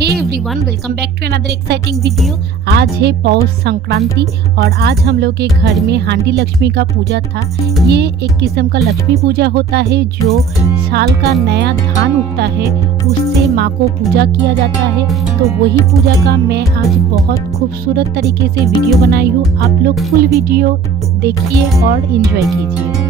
Hey everyone welcome back to another exciting video आज है पौष संक्रांति और आज हम लोग के घर में हांडी लक्ष्मी का पूजा था। ये एक किस्म का लक्ष्मी पूजा होता है जो साल का नया धान उगता है, उससे माँ को पूजा किया जाता है। तो वही पूजा का मैं आज बहुत खूबसूरत तरीके से वीडियो बनाई हूँ। आप लोग फुल वीडियो देखिए और इन्जॉय कीजिए।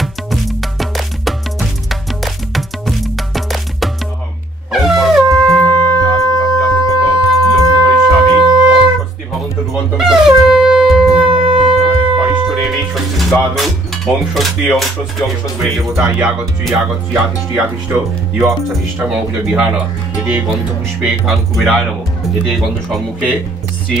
স্বস্তি ওম স্বস্তি দেবতা ইয়াগচ্ছু ইয়াগচ্ছু ইয়াতিষ্ঠ ইয়াতিষ্ঠ ইয়াচ্ছতিষ্ঠ মৌজ বিহান এতে গন্ধ পুষ্পে কাং কুবেরায় নম। এতে গন্ধ সম্মুখে শ্রী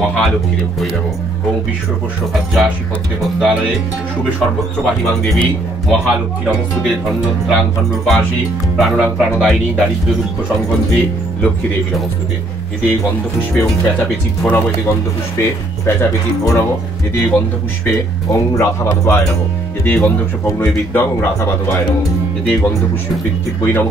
মহালক্ষ্মীর ভৈ নম। ওম বিশ্বকোষ ভাজ্যাসি পদ্মে পদ্মালয়ে শুভে সর্বত্র বাহিমাং দেবী। মহালক্ষ্মী নমস্তুতে ধন্যত্রাং ধন্যপাশী। প্রাণরাং প্রাণদায়িনী দারিদ্র দুঃখ সংবন্ধে লক্ষ্মী দেবীর অবস্থিতে এতে এই গন্ধপুষ্পে ওং পেঁচাপেচি ভোনব এতে গন্ধপুষ্পে পেঁচাপেচি ভোনব এতে গন্ধপুষ্পে ওং রাধা মাধবায় নব এতে গন্ধপুষ্প ভগ্নই বিদ্যা, ওং রাধা মাধবায় নব এতে গন্ধপুষ্পে পৃথিবী নম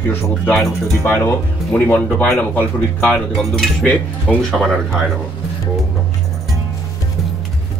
কির সমুদ্রায় নম, সতীপায় নব মণিমণ্ডপায় নম, কল্পবৃক্ষায় গন্ধ গন্ধপুষ্পে ওং সামানার ঘায় নব ওং নম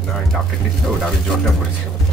না ডাক্তার নিশ্চয় ওটা আমি জলটা পড়েছিলাম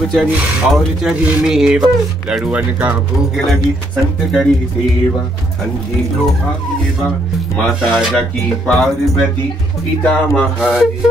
दीप और चढ़ी मेवा। लड़ुअन का भूख लगी संत करी सेवा। अंधी लोहा देवा माता जकी पार्वती पिता महादेव।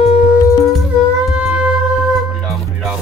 हरि राम हरि राम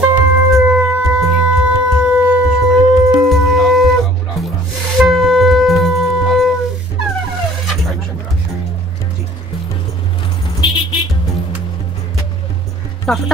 राम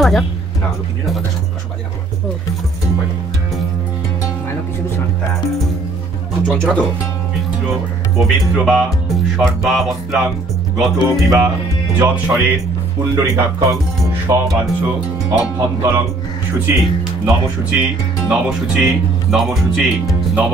राम। राम মাইনটি শুধু সান্তা খুব যন্ত্রণা পবিত্র বা সর্বাবস্থান গত বিবাহ যত স্বরের পুণ্ডরিকাক্ষং সবাঞ্চ অভ্যন্তরং সূচি, নমসূচি নমসূচি নমসূচি, নম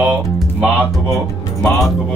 মাধব মাধব।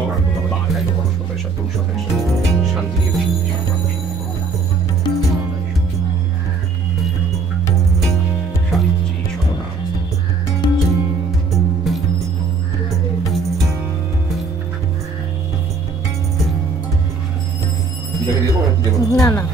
দেবো নাকি দেবো না? না না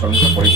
চন্দ্র পরে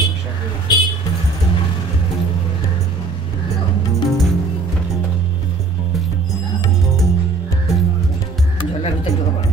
জলের ভিতরে ঢুকে পড়ো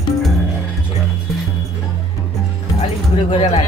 খালি ঘুরে ঘুরে বেড়ায়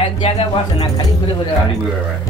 এক জায়গায় বসে না খালি ঘুরে ঘুরে কালী বেড়ায় বুড়ে বেড়ায়।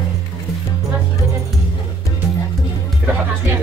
এটা হাতে ছুঁয়ে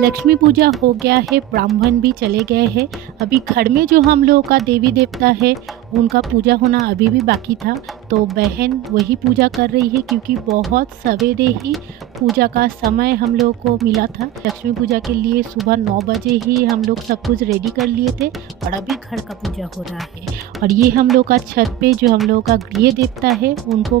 लक्ष्मी पूजा हो गया है, ब्राह्मण भी चले गए हैं। अभी घर में जो हम लोगों का देवी देवता है उनका पूजा होना अभी भी बाकी था तो बहन वही पूजा कर रही है क्योंकि बहुत सवेरे ही पूजा का समय हम लोगों को मिला था। लक्ष्मी पूजा के लिए सुबह नौ बजे ही हम लोग सब कुछ रेडी कर लिए थे और अभी घर का पूजा हो रहा है। और ये हम लोग का छत पे जो हम लोगों का गृह देवता है, उनको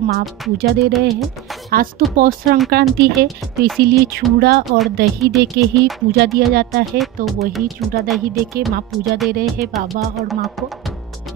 माँ पूजा दे रहे हैं। आज तो पौष संक्रांति है तो इसीलिए चूड़ा और दही दे के ही पूजा दिया जाता है तो वही चूड़ा दही दे के माँ पूजा दे रहे हैं बाबा और माँ को।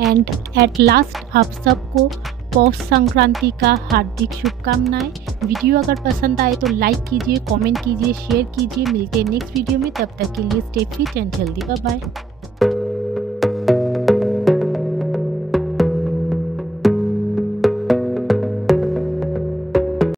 एंड एट लास्ट आप सबको पौष संक्रांति का हार्दिक शुभकामनाएँ। वीडियो अगर पसंद आए तो लाइक कीजिए कमेंट कीजिए शेयर कीजिए। मिलते हैं नेक्स्ट वीडियो में। तब तक के लिए स्टे फिट एंड जल्दी बाय